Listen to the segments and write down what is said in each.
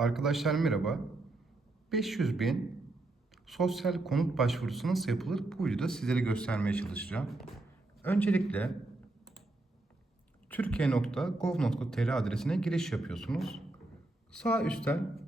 Arkadaşlar merhaba. 500 bin sosyal konut başvurusu nasıl yapılır? Bu videoda sizlere göstermeye çalışacağım. Öncelikle türkiye.gov.tr adresine giriş yapıyorsunuz. Sağ üstten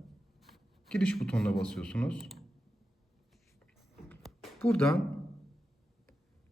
giriş butonuna basıyorsunuz. Buradan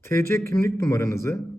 TC kimlik numaranızı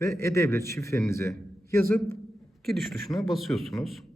ve e-devlet şifrenizi yazıp giriş tuşuna basıyorsunuz.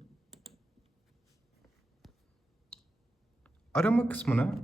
Arama kısmına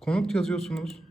konut yazıyorsunuz.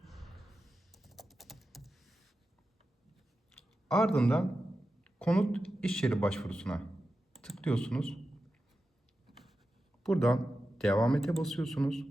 Ardından konut iş yeri başvurusuna tıklıyorsunuz. Buradan devam ete basıyorsunuz.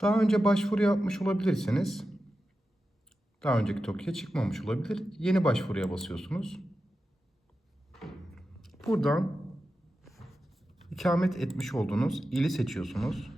Daha önce başvuru yapmış olabilirsiniz. Daha önceki TOKİ'ye çıkmamış olabilir. Yeni başvuruya basıyorsunuz. Buradan ikamet etmiş olduğunuz ili seçiyorsunuz.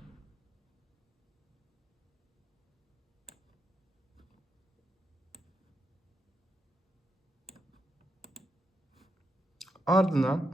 Ardından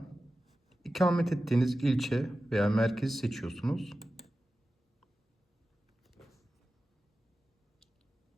ikamet ettiğiniz ilçe veya merkezi seçiyorsunuz.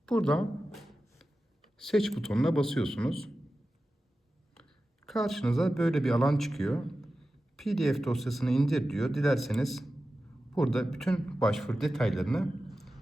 Buradan seç butonuna basıyorsunuz. Karşınıza böyle bir alan çıkıyor. PDF dosyasını indir diyor. Dilerseniz burada bütün başvuru detaylarını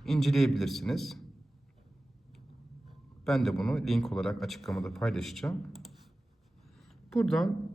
inceleyebilirsiniz. Ben de bunu link olarak açıklamada paylaşacağım. Buradan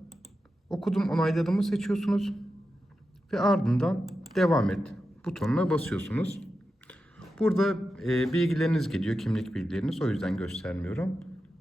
okudum onayladığımı seçiyorsunuz ve ardından devam et butonuna basıyorsunuz. Burada e, bilgileriniz geliyor, kimlik bilgileriniz. O yüzden göstermiyorum.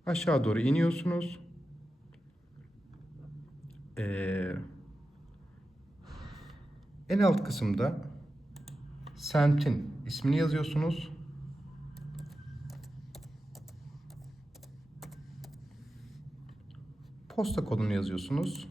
Aşağı doğru iniyorsunuz. E, en alt kısımda semtin ismini yazıyorsunuz. Posta kodunu yazıyorsunuz.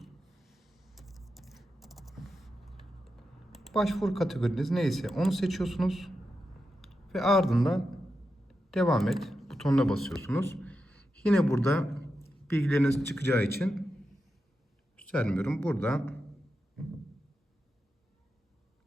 Başvuru kategoriniz neyse onu seçiyorsunuz. Ve ardından devam et butonuna basıyorsunuz. Yine burada bilgileriniz çıkacağı için göstermiyorum. Buradan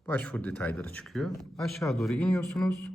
başvuru detayları çıkıyor. Aşağı doğru iniyorsunuz.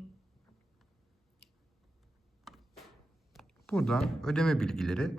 Buradan ödeme bilgileri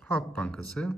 Halk Bankası.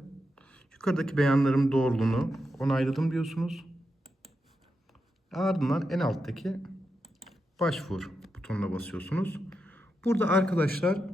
Yukarıdaki beyanlarım doğruluğunu onayladım diyorsunuz. Ardından en alttaki başvur butonuna basıyorsunuz. Burada arkadaşlar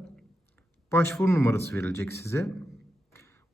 başvuru numarası verilecek size.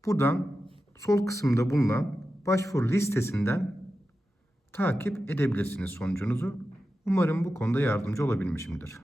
Buradan sol kısımda bulunan başvuru listesinden takip edebilirsiniz sonucunuzu. Umarım bu konuda yardımcı olabilmişimdir.